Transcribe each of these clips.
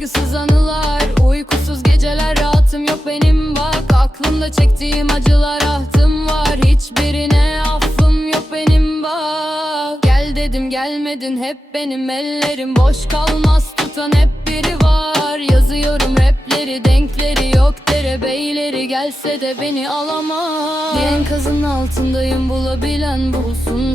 Acımasız anılar Uykusuz geceler rahatım yok benim. Bak Aklımda çektiğim acılar ahtım var. Hiçbirine affım yok benim. Bak Gel dedim gelmedin hep benim ellerim. Boş kalmaz tutan hep biri var. Yazıyorum rapleri denkleri yok Derebeyleri. Gelse de beni alamaz enkazın altındayım bulabilen bulsun.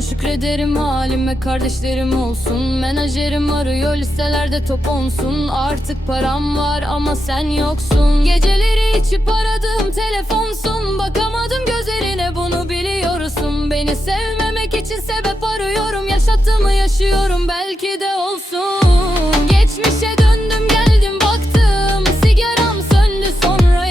Şükrederim halime kardeşlerim olsun. Menajerim arıyor listelerde top onsun. Artık param var ama sen yoksun. Geceleri içip aradım telefonsun. Bakamadım gözlerine bunu biliyorsun. Beni sevmemek için sebep arıyorum. Yaşattığımı yaşıyorum belki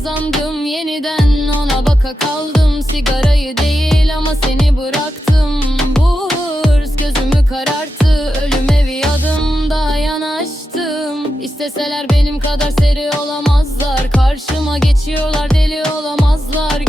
kazandım Yeniden. Ona baka kaldım Sigarayı değil ama seni bıraktım. Bu hırs gözümü kararttı Ölüme bir adım daha yanaştım. İsteseler benim kadar seri olamazlar. Karşıma geçiyorlar deli olamazlar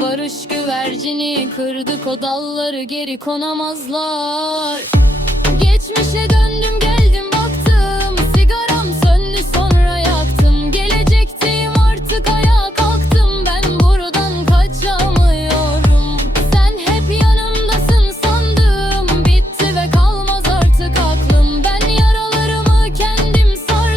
Barış güvercini Kırdık o dalları geri konamazlar. Geçmişe döndüm